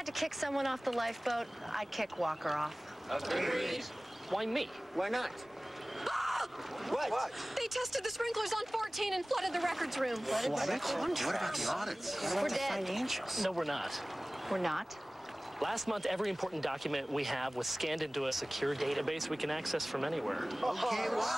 had to kick someone off the lifeboat, I'd kick Walker off. Agreed. Why me? Why not? What? What? They tested the sprinklers on 14 and flooded the records room. What about the audits? We're dead. No, we're not. We're not. Last month, every important document we have was scanned into a secure database we can access from anywhere. Okay, wow.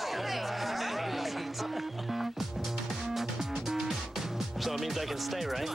So it means I can stay, right?